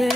On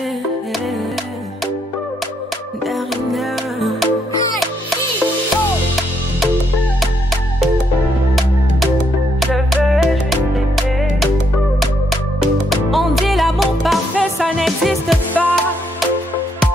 dit l'amour parfait, ça n'existe pas.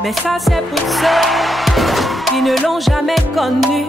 Mais ça c'est pour ceux qui ne l'ont jamais connu.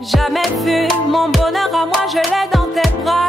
Jamais vu mon bonheur à moi, je l'ai dans tes bras.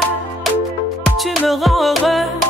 Tu me rends heureuse,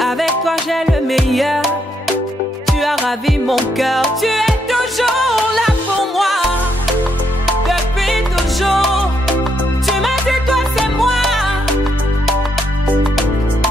avec toi j'ai tu as ravi mon cœur, tu es toujours là pour moi. Depuis toujours, tu m'as dit toi c'est moi.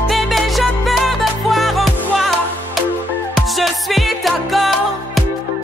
Bébé, je peux me voir en toi. Je suis d'accord.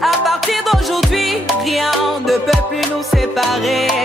À partir d'aujourd'hui, rien ne peut plus nous séparer.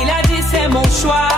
Il a dit c'est mon choix,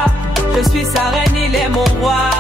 je suis sa reine, il est mon roi.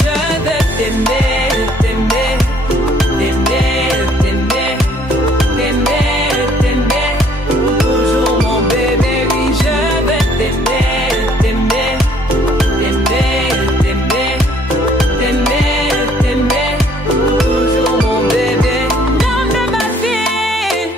Je veux t'aimer, t'aimer, t'aimer, t'aimer, t'aimer, t'aimer. Pour toujours mon bébé, oui, je veux t'aimer, t'aimer, t'aimer, t'aimer, t'aimer, t'aimer. Pour toujours mon bébé. L'homme de ma vie,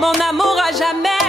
mon amour à jamais.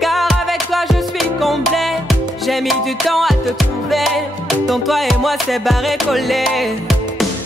Car avec toi je suis complet. J'ai mis du temps à te trouver. Ton toi et moi c'est barré collé.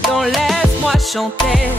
Donc laisse-moi chanter.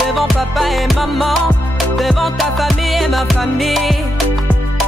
Devant papa et maman. Devant ta famille et ma famille.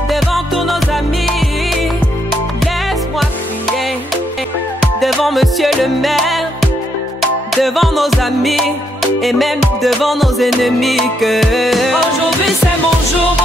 Devant tous nos amis. Laisse-moi crier. Devant monsieur le maire devant nos amis et même devant nos ennemis que aujourd'hui c'est mon jour